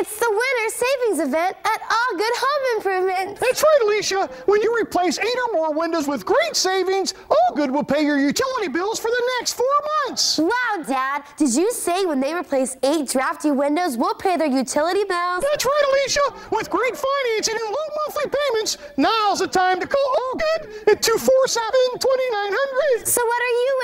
It's the winter savings event at All Good Home Improvements. That's right, Alicia. When you replace eight or more windows with great savings, All Good will pay your utility bills for the next four months. Wow, Dad. Did you say when they replace eight drafty windows, we'll pay their utility bills? That's right, Alicia. With great financing and low monthly payments, now's the time to call All Good at 247 2900. So what are you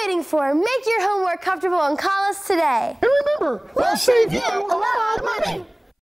waiting for? Make your home more comfortable and call us today. And remember, we'll save you a lot of money.